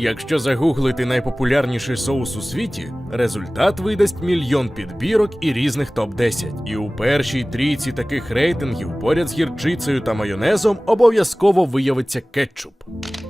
Якщо загуглити найпопулярніший соус у світі, результат видасть мільйон підбірок і різних топ-10. І у першій трійці таких рейтингів поряд з гірчицею та майонезом обов'язково виявиться кетчуп.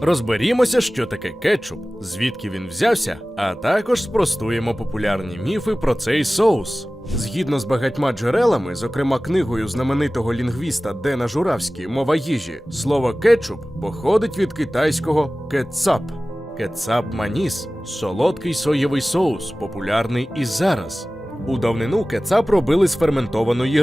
Розберімося, що таке кетчуп, звідки він взявся, а також спростуємо популярні міфи про цей соус. Згідно з багатьма джерелами, зокрема книгою знаменитого лінгвіста Дена Журавський Мова їжі, слово кетчуп походить від китайського кетцап. Кетцап маніс солодкий соєвий соус, популярний і зараз. У давнину кетцап робили з ферментованої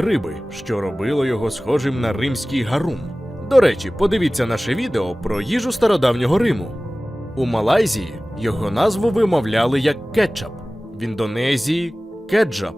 риби, що робило його схожим на римський гарум. До речі, подивіться наше відео про їжу стародавнього Риму. У Малайзії його назву вимовляли як кетчап, в Індонезії кетджап.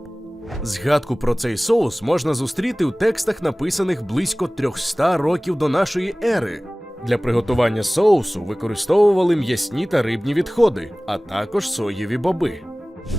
Згадку про цей соус можна зустріти у текстах, написаних близько 300 років до нашої ери. Для приготування соусу використовували м'ясні та рибні відходи, а також соєві боби.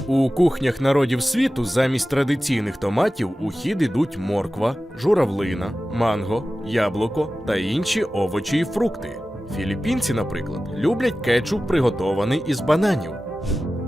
У кухнях народів світу замість традиційних томатів у хід ідуть морква, журавлина, манго, яблуко та інші овочі і фрукти. Філіппінці, наприклад, люблять кетчуп, приготований із бананів.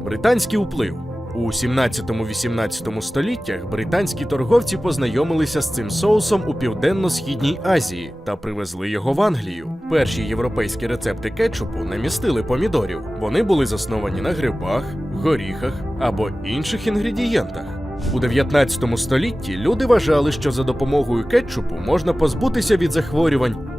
Британський вплив. У 17-18 століттях британські торговці познайомилися з цим соусом у південно-східній Азії та привезли його в Англію. Перші європейські рецепти кетчупу не містили помідорів. Вони були засновані на грибах, горіхах або інших інгредієнтах. У 19 столітті люди вважали, що за допомогою кетчупу можна позбутися від захворювань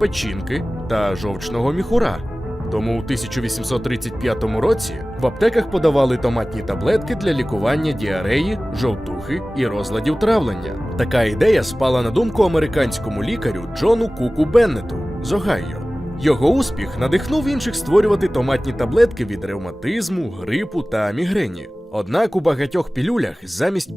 печінки та жовчного міхура. Тому у 1835 році в аптеках подавали томатні таблетки для лікування діареї, жовтухи і розладів травлення. Така ідея спала на думку американському лікарю Джону Куку Беннету з Огайо. Його успіх надихнув інших створювати томатні таблетки від ревматизму, грипу та мігрені. Однак у багатьох пілюлях замість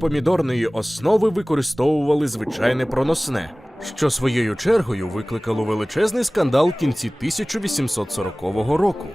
помідорної основи використовували звичайне проносне, що своєю чергою викликало величезний скандал в кінці 1840 року.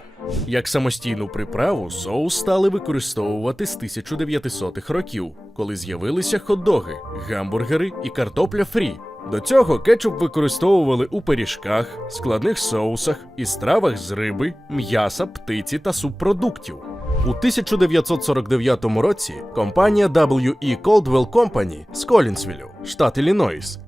Як самостійну приправу соус стали використовувати з 1900-х років, коли з'явилися хот-доги, гамбургери і картопля фрі. До цього кетчуп використовували у пиріжках, складних соусах і стравах з риби, м'яса, птиці та субпродуктів. У 1949 році компанія W.E. Caldwell Company з Колінсвілю, штат Іллінойс,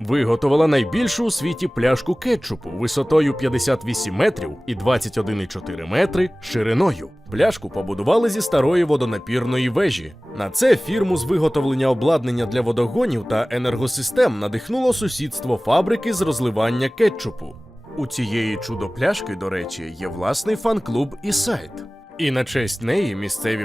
виготовила найбільшу у світі пляшку кетчупу висотою 58 метрів і 21,4 метри шириною. Пляшку побудували зі старої водонапірної вежі. На це фірму з виготовлення обладнання для водогонів та енергосистем надихнуло сусідство фабрики з розливання кетчупу. У цієї чудо-пляшки, до речі, є власний фан-клуб і сайт. І на честь неї місцеві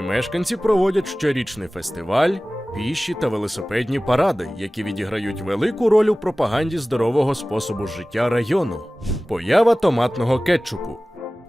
мешканці проводять щорічний фестиваль, піші та велосипедні паради, які відіграють велику роль у пропаганді здорового способу життя району. Поява томатного кетчупу.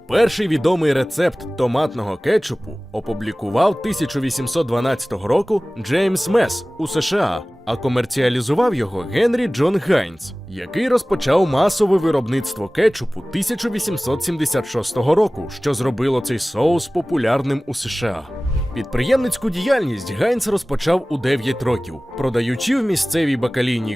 Перший відомий рецепт томатного кетчупу опублікував 1812 року Джеймс Мес у США, а комерціалізував його Генрі Джон Гайнс, який розпочав масове виробництво кетчупу 1876 року, що зробило цей соус популярним у США. Підприємницьку діяльність Гайнс розпочав у 9 років, продаючи в місцевій бакалійній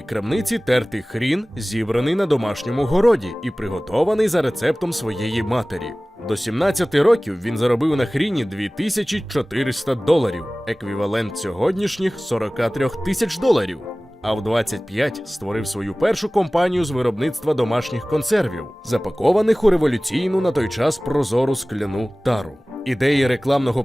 крамниці тертий хрін, зібраний на домашньому городі і приготований за рецептом своєї матері. До 17 років він заробив на хріні 2400 доларів, еквівалент сьогоднішніх 43 тисяч доларів. А в 25 створив свою першу компанію з виробництва домашніх консервів, запакованих у революційну на той час прозору скляну тару. Ідеї рекламного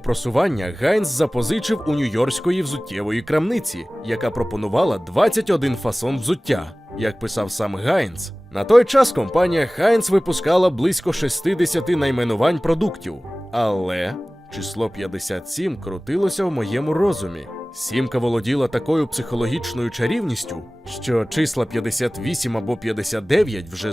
просування Гайнс запозичив у нью-йоркської взуттєвої крамниці, яка пропонувала 21 фасон взуття. Як писав сам Гайнс, на той час компанія Хайнц випускала близько 60 найменувань продуктів, але число 57 крутилося в моєму розумі. Сімка володіла такою психологічною чарівністю, що числа 58 або 59 вже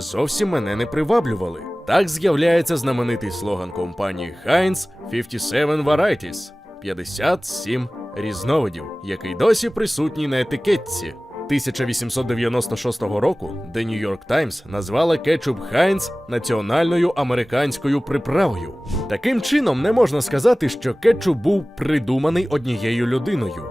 зовсім мене не приваблювали. Так з'являється знаменитий слоган компанії Heinz 57 Varieties 57 різновидів, який досі присутній на етикетці. 1896 року The New York Times назвала кетчуп Хайнц національною американською приправою. Таким чином, не можна сказати, що кетчуп був придуманий однією людиною.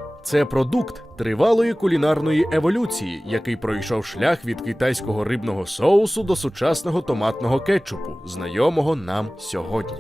Це продукт тривалої кулінарної еволюції, який пройшов шлях від китайського рибного соусу до сучасного томатного кетчупу, знайомого нам сьогодні.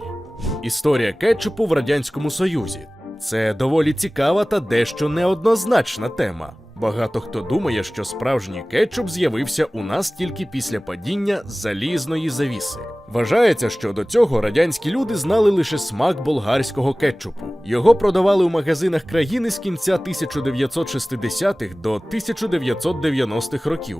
Історія кетчупу в Радянському Союзі. Це доволі цікава та дещо неоднозначна тема. Багато хто думає, що справжній кетчуп з'явився у нас тільки після падіння залізної завіси. Вважається, що до цього радянські люди знали лише смак болгарського кетчупу. Його продавали у магазинах країни з кінця 1960-х до 1990-х років.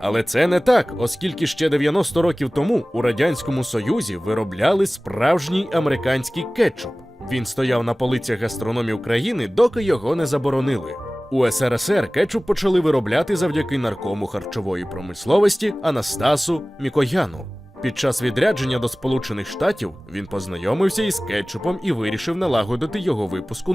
Але це не так, оскільки ще 90 років тому у радянському союзі виробляли справжній американський кетчуп. Він стояв на полицях гастрономів країни, доки його не заборонили. У СРСР кетчуп почали виробляти завдяки наркому харчової промисловості Анастасу Мікояну. Під час відрядження до Сполучених Штатів він познайомився із кетчупом і вирішив налагодити його випуск у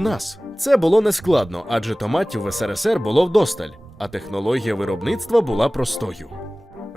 нас. Це було нескладно, адже томатів в СРСР було вдосталь, а технологія виробництва була простою.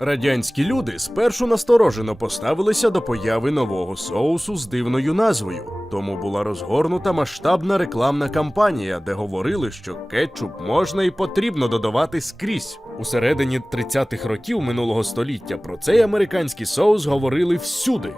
Радянські люди спершу насторожено поставилися до появи нового соусу з дивною назвою. Тому була розгорнута масштабна рекламна кампанія, де говорили, що кетчуп можна і потрібно додавати скрізь. У середині 30-х років минулого століття про цей американський соус говорили всюди.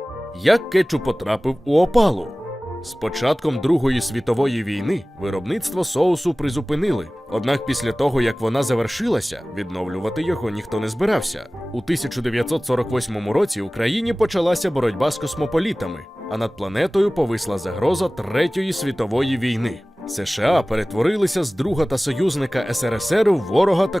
Як кетчуп потрапив у опалу? З початком Другої світової війни виробництво соусу призупинили. Однак після того, як вона завершилася, відновлювати його ніхто не збирався. У 1948 році в Україні почалася боротьба з космополітами, а над планетою повисла загроза Третьої світової війни. США перетворилися з друга та союзника СРСР в ворога та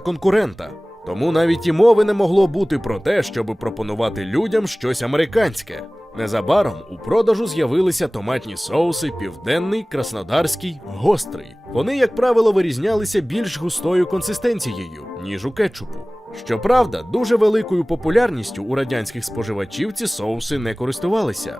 конкурента. Тому навіть і мови не могло бути про те, щоб пропонувати людям щось американське. Незабаром у продажу з'явилися томатні соуси південний, краснодарський, гострий. Вони, як правило, вирізнялися більш густою консистенцією, ніж у кетчупу. Щоправда, дуже великою популярністю у радянських споживачів ці соуси не користувалися.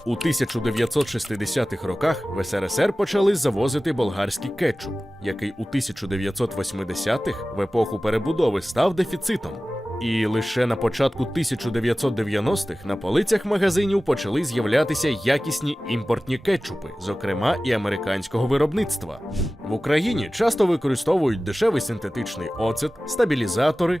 У 1960-х роках в СРСР почали завозити болгарський кетчуп, який у 1980-х в епоху перебудови став дефіцитом. І лише на початку 1990-х на полицях магазинів почали з'являтися якісні імпортні кетчупи, зокрема і американського виробництва. В Україні часто використовують дешевий синтетичний оцет, стабілізатори,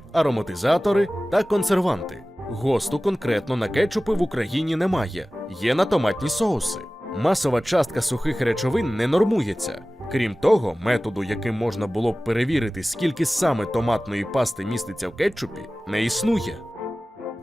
ароматизатори та консерванти. Госту конкретно на кетчупи в Україні немає, є на томатні соуси. Масова частка сухих речовин не нормується. Крім того, методу, яким можна було б перевірити, скільки саме томатної пасти міститься в кетчупі, не існує.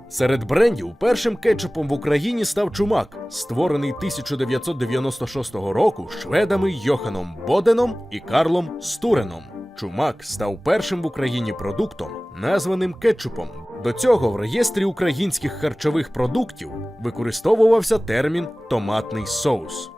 Серед брендів першим кетчупом в Україні став чумак, створений 1996 року шведами Йоханом Боденом і Карлом Стуреном. Чумак став першим в Україні продуктом, названим кетчупом. До цього в реєстрі українських харчових продуктів використовувався термін томатний соус.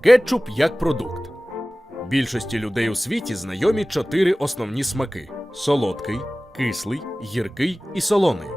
Кетчуп як продукт. Більшості людей у світі знайомі чотири основні смаки: солодкий, кислий, гіркий і солоний.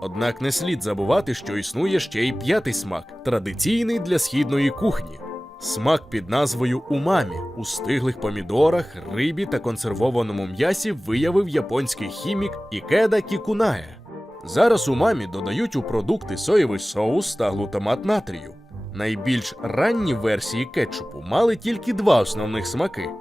Однак не слід забувати, що існує ще й п'ятий смак, традиційний для східної кухні. Смак під назвою умамі у стиглих помідорах, рибі та консервованому м'ясі виявив японський хімік Ікеда Кікунае. Зараз умамі додають у продукти соєвий соус та глутамат натрію. Найбільш ранні версії кетчупу мали тільки два основних смаки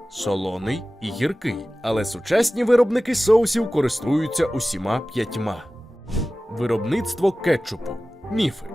солоний і гіркий. Але сучасні виробники соусів користуються усіма п'ятьма. Виробництво кетчупу. Міфи.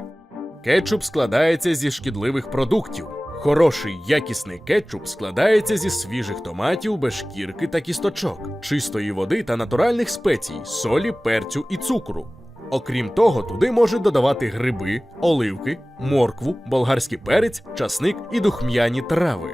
Кетчуп складається зі шкідливих продуктів. Хороший якісний кетчуп складається зі свіжих томатів без шкірки та кісточок, чистої води та натуральних спецій, солі, перцю і цукру. Окрім того, туди можуть додавати гриби, оливки, моркву, болгарський перець, часник і духм'яні трави.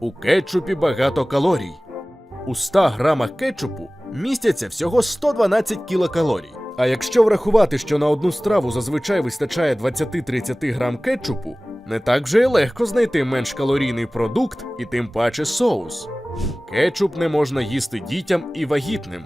У кетчупі багато калорій. У 100 грамах кетчупу містяться всього 112 кілокалорій. А якщо врахувати, що на одну страву зазвичай вистачає 20-30 грам кетчупу, не так вже й легко знайти менш калорійний продукт і тим паче соус. Кетчуп не можна їсти дітям і вагітним.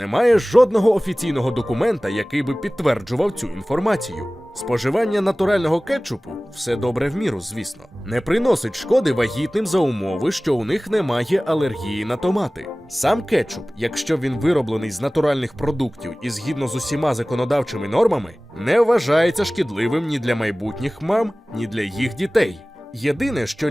Немає жодного офіційного документа, який би підтверджував цю інформацію. Споживання натурального кетчупу все добре в міру, звісно, не приносить шкоди вагітним за умови, що у них немає алергії на томати. Сам кетчуп, якщо він вироблений з натуральних продуктів і згідно з усіма законодавчими нормами, не вважається шкідливим ні для майбутніх мам, ні для їх дітей. Єдине, що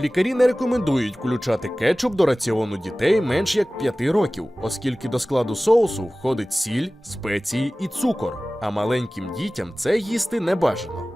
лікарі не рекомендують включати кетчуп до раціону дітей менш як 5 років, оскільки до складу соусу входить сіль, спеції і цукор, а маленьким дітям це їсти не бажано.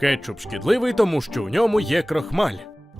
Кетчуп шкідливий, тому що у ньому є крохмаль.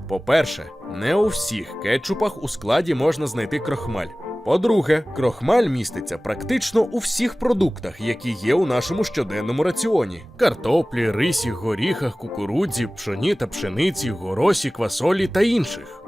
По-перше, не у всіх кетчупах у складі можна знайти крохмаль. По-друге, крохмаль міститься практично у всіх продуктах, які є у нашому щоденному раціоні: картоплі, рисі, горіхах, кукурудзі, пшоні та пшениці, горосі, квасолі та інших.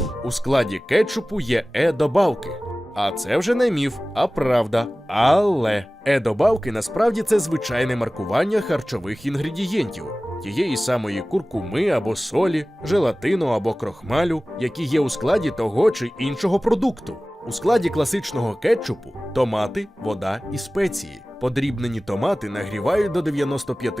У складі кетчупу є е-добавки. А це вже не міф, а правда. Але е-добавки насправді це звичайне маркування харчових інгредієнтів, тієї самої куркуми або солі, желатину або крохмалю, які є у складі того чи іншого продукту. У складі класичного кетчупу томати, вода і спеції. Подрібнені томати нагрівають до 95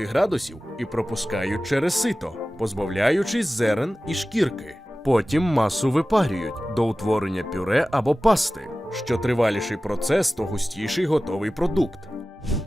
градусів і пропускають через сито, позбавляючись зерен і шкірки. Потім масу випарюють до утворення пюре або пасти. Що триваліший процес, то густіший готовий продукт.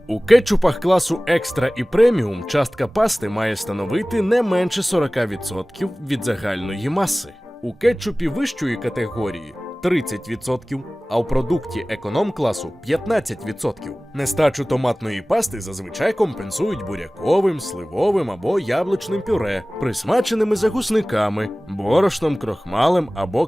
У кетчупах класу екстра і преміум частка пасти має становити не менше 40% від загальної маси. У кетчупі вищої категорії 30%, а у продукті економ класу 15%. Нестачу томатної пасти зазвичай компенсують буряковим, сливовим або яблучним пюре, присмаченими загусниками, борошном, крохмалем або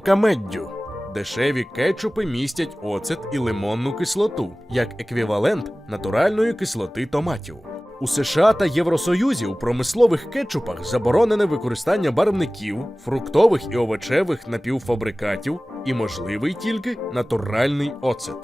камеддю. Дешеві кетчупи містять оцет і лимонну кислоту як еквівалент натуральної кислоти томатів. У США та Євросоюзі у промислових кетчупах заборонене використання барвників, фруктових і овочевих напівфабрикатів і можливий тільки натуральний оцет.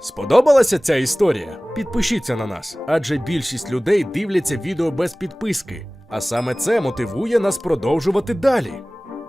Сподобалася ця історія? Підпишіться на нас, адже більшість людей дивляться відео без підписки, а саме це мотивує нас продовжувати далі.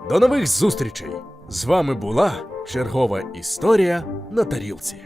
До нових зустрічей! З вами була чергова історія на тарілці.